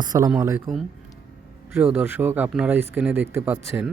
আসসালামু আলাইকুম। প্রিয় দর্শক, আপনারা স্ক্রিনে দেখতে পাচ্ছেন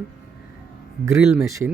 গ্রিল মেশিন।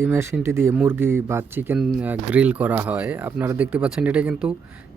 এই মেশিনটি দিয়ে মুরগি বা চিকেন গ্রিল করা হয়। আপনারা দেখতে পাচ্ছেন এটা কিন্তু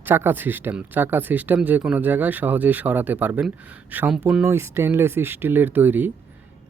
চাকা সিস্টেম। চাকা সিস্টেম যে কোনো জায়গায় সহজেই সরাতে পারবেন। সম্পূর্ণ স্টেনলেস স্টিলের তৈরি।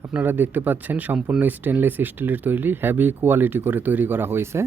আপনারা দেখতে পাচ্ছেন সম্পূর্ণ স্টেনলেস স্টিলের তৈরি। হেভি কোয়ালিটি করে তৈরি করা হয়েছে।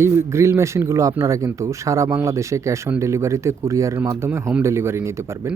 এই গ্রিল মেশিনগুলো আপনারা কিন্তু সারা বাংলাদেশে ক্যাশ অন ডেলিভারিতে, কুরিয়ারের মাধ্যমে হোম ডেলিভারি নিতে পারবেন।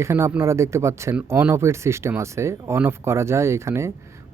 এখানে আপনারা দেখতে পাচ্ছেন অন অফের সিস্টেম আছে, অন অফ করা যায়। এখানে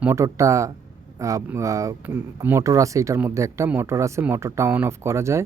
মোটরটা মোটর আছে এটার মধ্যে একটা, মোটর আছে, মোটরটা অন অফ করা যায়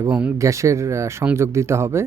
এবং গ্যাসের সংযোগ দিতে হবে।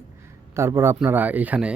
তারপর আপনারা এখানে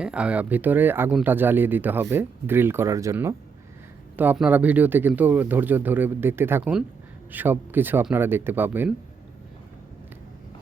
ভিতরে আগুনটা জ্বালিয়ে দিতে হবে গ্রিল করার জন্য। তো আপনারা ভিডিওতে কিন্তু ধৈর্য ধরে দেখতে থাকুন। সব কিছু আপনারা দেখতে পাবেন।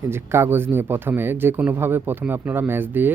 এই যে কাগজ নিয়ে প্রথমে, যে কোনোভাবে প্রথমে আপনারা ম্যাচ দিয়ে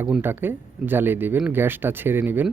আগুনটাকে জ্বালিয়ে দিবেন, গ্যাসটা ছেড়ে নেবেন।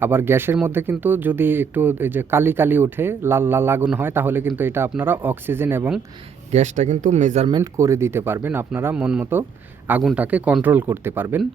আবার গ্যাসের মধ্যে কিন্তু যদি একটু এই যে কালি কালি ওঠে, লাল লাল আগুন হয়, তাহলে কিন্তু এটা আপনারা অক্সিজেন এবং গ্যাসটা কিন্তু মেজারমেন্ট করে দিতে পারবেন। আপনারা মন মতো আগুনটাকে কন্ট্রোল করতে পারবেন।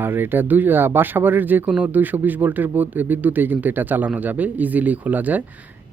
আর এটা দুই বাসাবাড়ির যে কোনো দুইশো বিশ ভোল্টের বিদ্যুতেই কিন্তু এটা চালানো যাবে ইজিলি খোলা যায়।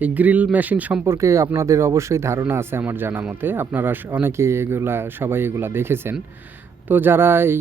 এই গ্রিল মেশিন সম্পর্কে আপনাদের অবশ্যই ধারণা আছে আমার জানা মতে, আপনারা অনেকে এগুলা, সবাই এগুলা দেখেছেন। তো যারা এই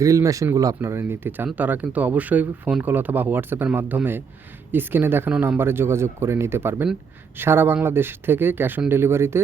গ্রিল মেশিনগুলো আপনারা নিতে চান, তারা কিন্তু অবশ্যই ফোন কল অথবা হোয়াটসঅ্যাপের মাধ্যমে স্ক্রিনে দেখানো নাম্বারে যোগাযোগ করে নিতে পারবেন। সারা বাংলাদেশ থেকে ক্যাশ অন ডেলিভারিতে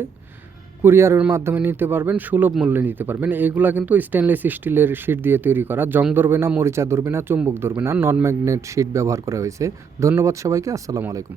কুরিয়ারের মাধ্যমে নিতে পারবেন, সুলভ মূল্যে নিতে পারবেন। এইগুলা কিন্তু স্টেনলেস স্টিলের শিট দিয়ে তৈরি করা। জং ধরবে না, মরিচা ধরবে না, চুম্বক ধরবে না নন ম্যাগনেট শিট ব্যবহার করা হয়েছে। ধন্যবাদ সবাইকে, আসসালামু আলাইকুম।